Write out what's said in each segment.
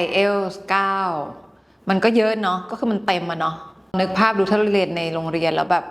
IELTS 9มันก็เยอะเนาะก็คือมันเต็มอะเนาะนึกภาพดูถ้าเราเรียนในโรงเรียนแล้วแบบ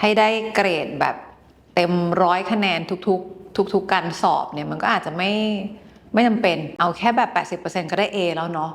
ให้ได้เกรดแบบเต็มร้อยคะแนนทุกๆ ทุกๆการสอบเนี่ยมันก็อาจจะไม่ไม่จำเป็นเอาแค่แบบ 80%ก็ได้ A แล้วเนาะ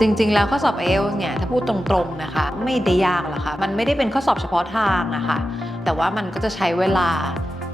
จริงๆ แล้วข้อสอบ IELTS เนี่ยถ้าพูดตรงๆนะคะ ไม่ได้ยากหรอกค่ะมันไม่ได้เป็นข้อสอบเฉพาะทางนะคะแต่ว่ามันก็จะใช้เวลา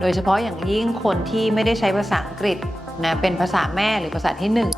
โดยเฉพาะอย่างยิ่งคนที่ไม่ได้ใช้ภาษาอังกฤษนะเป็นภาษาแม่หรือภาษาที่หนึ่ง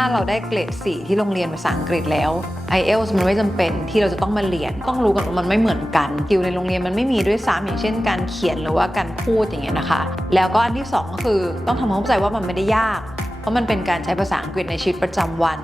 ถ้าเราได้เกรด4 ที่โรงเรียนภาษาอังกฤษแล้ว IELTS มันไม่จำเป็นที่เราจะต้องมาเรียน ต้องรู้กันว่ามันไม่เหมือนกันสกิลในโรงเรียนมันไม่มีด้วยซ้ำอย่างเช่น การเขียนหรือว่าการพูดอย่างเงี้ยนะคะ แล้วก็อันที่สองก็คือต้องทำความเข้าใจว่ามันไม่ได้ยาก เพราะมันเป็นการใช้ภาษาอังกฤษในชีวิตประจำวัน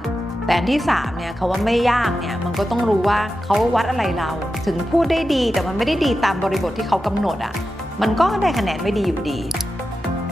แต่อันที่3เนี่ยเขาว่าไม่ยากเนี่ยมันก็ต้องรู้ว่าเขาวัดอะไรเรา ถึงพูดได้ดีแต่มันไม่ได้ดีตามบริบทที่เขากำหนดอะ่ะมันก็ได้คะแนนไม่ดีอยู่ดี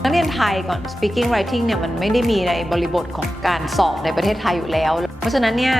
นักเรียนไทยก่อน speaking writing เนี่ยมันไม่ได้มีในบริบทของการสอบในประเทศไทยอยู่แล้ว เพราะฉะนั้นเนี่ย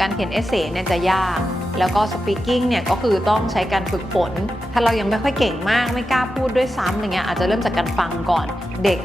การเขียนเอเซ่เนี่ยจะยาก แล้วก็ speaking เนี่ยก็คือต้องใช้การฝึกฝน ถ้าเรายังไม่ค่อยเก่งมากไม่กล้าพูดด้วยซ้ำอะไรเงี้ยอาจจะเริ่มจากการฟังก่อน เด็ก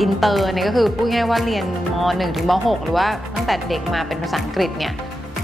อินเตอร์เนี่ยก็คือพูดง่ายว่าเรียนม .1 ถึงม .6 หรือว่าตั้งแต่เด็กมาเป็นภาษาอังกฤษเนี่ย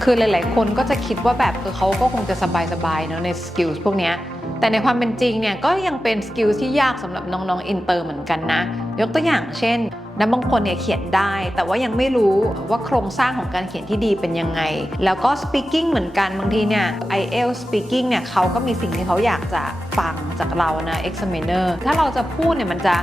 คือหลาย ๆ คนก็จะคิดว่าแบบเออเขาก็คงจะสบายๆเนอะในสกิลพวกเนี้ย แต่ในความเป็นจริงเนี่ยก็ยังเป็นสกิลที่ยากสำหรับน้องๆอินเตอร์เหมือนกันนะ ยกตัวอย่างเช่นนักบางคนเนี่ยเขียนได้ แต่ว่ายังไม่รู้ว่าโครงสร้างของการเขียนที่ดีเป็นยังไง แล้วก็ speaking เหมือนกันบางทีเนี่ย IELTS speaking เนี่ยเขาก็มีสิ่งที่เขาอยากจะฟังจากเรานะ examiner ถ้าเราจะพูดเนี่ยมันจะ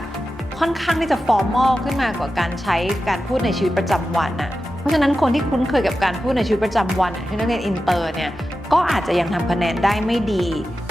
ค่อนข้างที่จะ formal ขึ้นมากว่าการใช้การพูดในชีวิตประจำวันน่ะเพราะฉะนั้นคนที่คุ้นเคยกับการพูดในชีวิตประจำวันที่นักเรียนอินเตอร์เนี่ย ก็อาจจะยังทำคะแนนได้ไม่ดี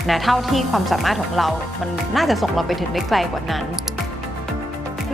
นะเท่าที่ความสามารถของเรา มันน่าจะส่งเราไปถึงได้ไกลกว่านั้น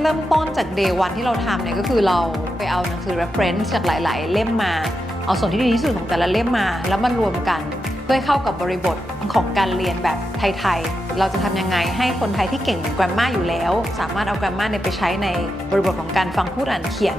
เริ่มต้นจาก day วันที่เราทำเนี่ยก็คือเราไปเอาหนังสือ reference จากหลาย ๆ เล่มมา เอาส่วนที่ดีที่สุดของแต่ละเล่มมา แล้วมารวมกันเพื่อเข้ากับบริบทของการเรียนแบบไทย ๆ เราจะทำยังไงให้คนไทยที่เก่ง grammar อยู่แล้ว สามารถเอา grammar เนี่ยไปใช้ในบริบทของการฟังพูดอ่านเขียน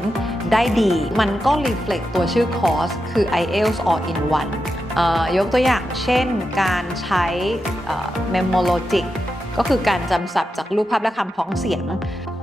ได้ดี มันก็ reflect ตัวชื่อคอร์สคือ IELTS All in One ยกตัวอย่างเช่นการใช้เอ่อ Memologic ก็คือการจำศัพท์จากรูปภาพและคำพ้องเสียง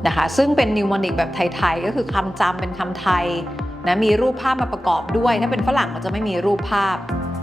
นะคะซึ่งเป็นนิวมอนิกแบบไทย ๆ ก็คือคำจำเป็นคำไทยนะมีรูปภาพมาประกอบด้วย ถ้าเป็นฝรั่งก็จะไม่มีรูปภาพ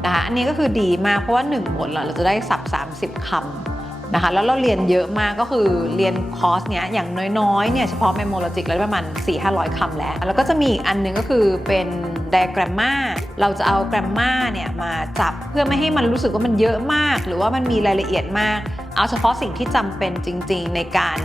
นะคะอันนี้ก็คือดีมากเพราะว่า 1 บทเราจะได้สับ30คำ นะคะแล้วเราเรียนเยอะมากก็คือเรียนคอร์สเนี้ยอย่างน้อยๆเนี่ยเฉพาะ m e m o l o g i c แล้วประมาณ 4-500คำแล้ว แล้วก็จะมีอีกอันหนึงก็คือเป็น diagramma เราจะเอา gramma เนี่ยมาจับเพื่อไม่ให้มันรู้สึกว่ามันเยอะมาก หรือว่ามันมีรายละเอียดมาก เอาเฉพาะสิ่งที่จำเป็นจริง ๆ ในการ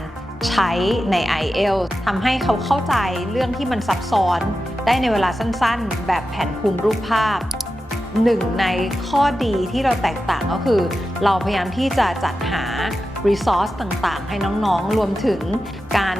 ใช้ใน i e l t ทำให้เขาเข้าใจเรื่องที่มันซับซ้อน ได้ในเวลาสั้นๆ แบบแผนภูมิรูปภาพ หนึ่งในข้อดีที่เราแตกต่างก็คือ เราพยายามที่จะจัดหา resource ต่างๆ ให้น้องๆ รวมถึงการ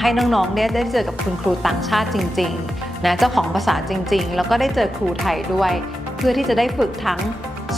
ให้น้องๆ ได้ได้เจอกับคุณครูต่างชาติจริงๆนะเจ้าของภาษาจริง ๆ แล้วก็ได้เจอครูไทยด้วย เพื่อที่จะได้ฝึกทั้ง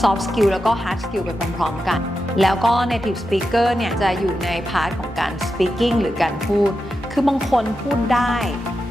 soft skill แล้วก็ hard skill ไปพร้อมๆ กัน แล้วก็ native speaker เนี่ยจะอยู่ในพาร์ทของการ speaking หรือการพูด คือบางคนพูดได้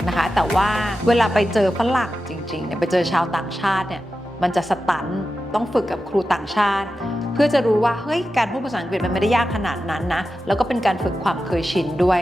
นะคะ แต่ว่าเวลาไปเจอฝรั่งจริงๆเนี่ยไปเจอชาวต่างชาติเนี่ย มันจะสตันต้องฝึกกับครูต่างชาติ เพื่อจะรู้ว่าเฮ้ยการพูดภาษาอังกฤษมันไม่ได้ยากขนาดนั้นนะ แล้วก็เป็นการฝึกความเคยชินด้วย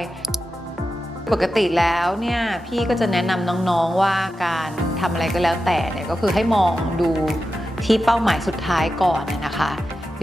ปกติแล้วเนี่ยพี่ก็จะแนะนำน้องๆว่าการทำอะไรก็แล้วแต่เนี่ยก็คือให้มองดูที่เป้าหมายสุดท้ายก่อนน่ยนะคะ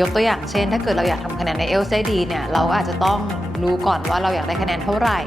ยกตัวอย่างเช่น ถ้าเกิดเราอยากทำคะแนนในเอลได้ดีเนี่ยเราก็อาจจะต้องรู้ก่อนว่าเราอยากได้คะแนนเท่าไหร่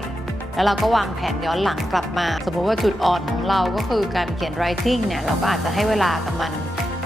แล้วเราก็วางแผนย้อนหลังกลับมา สมมติว่าจุดอ่อนของเราก็คือการเขียน writing เนี่ยเราก็อาจจะให้เวลากับมัน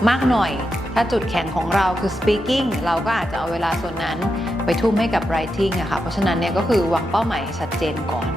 มากหน่อย ถ้าจุดแข็งของเราคือ speaking เราก็อาจจะเอาเวลาส่วนนั้นไปทุ่มให้กับ writing อะค่ะเพราะฉะนั้นเนี่ยก็คือวางเป้าหมายชัดเจนก่อน